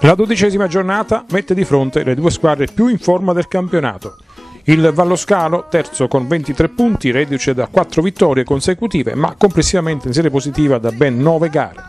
La dodicesima giornata mette di fronte le due squadre più in forma del campionato. Il Valloscalo, terzo con 23 punti, reduce da 4 vittorie consecutive, ma complessivamente in serie positiva da ben 9 gare.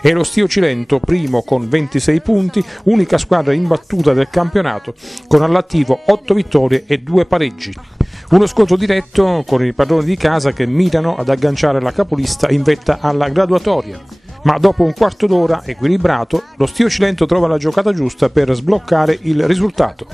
E lo Stio Cilento, primo con 26 punti, unica squadra imbattuta del campionato, con all'attivo 8 vittorie e 2 pareggi. Uno scontro diretto con i padroni di casa che mirano ad agganciare la capolista in vetta alla graduatoria ma dopo un quarto d'ora equilibrato, lo Stio Cilento trova la giocata giusta per sbloccare il risultato.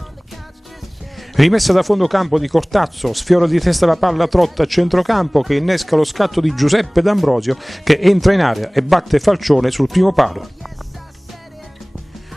Rimessa da fondo campo di Cortazzo, sfiora di testa la palla Trotta a centrocampo che innesca lo scatto di Giuseppe D'Ambrosio che entra in area e batte Falcione sul primo palo.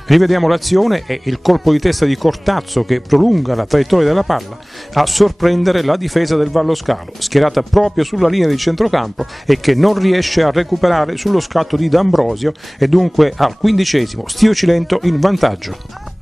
Rivediamo l'azione e il colpo di testa di Cortazzo che prolunga la traiettoria della palla a sorprendere la difesa del Vallo Scalo, schierata proprio sulla linea di centrocampo e che non riesce a recuperare sullo scatto di D'Ambrosio e dunque al quindicesimo Stio Cilento in vantaggio.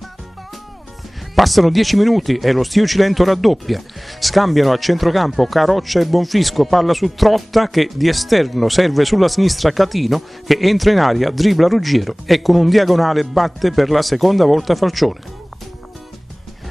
Passano 10 minuti e lo Stio Cilento raddoppia. Scambiano a centrocampo Caroccia e Bonfrisco, palla su Trotta che di esterno serve sulla sinistra Catino che entra in aria, dribbla Ruggiero e con un diagonale batte per la seconda volta Falcione.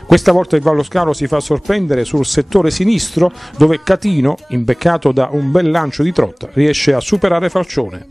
Questa volta il Vallo Scalo si fa sorprendere sul settore sinistro dove Catino, imbeccato da un bel lancio di Trotta, riesce a superare Falcione.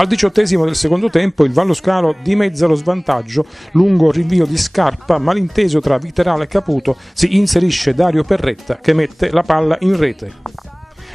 Al diciottesimo del secondo tempo il Vallo Scalo dimezza lo svantaggio lungo rinvio di Scarpa, malinteso tra Viterale e Caputo, si inserisce Dario Perretta che mette la palla in rete.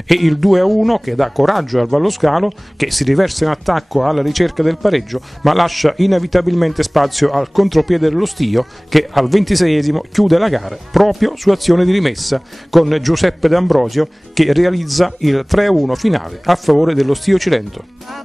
E il 2-1 che dà coraggio al Vallo Scalo che si riversa in attacco alla ricerca del pareggio ma lascia inevitabilmente spazio al contropiede dello Stio che al ventiseiesimo chiude la gara proprio su azione di rimessa con Giuseppe D'Ambrosio che realizza il 3-1 finale a favore dello Stio Cilento.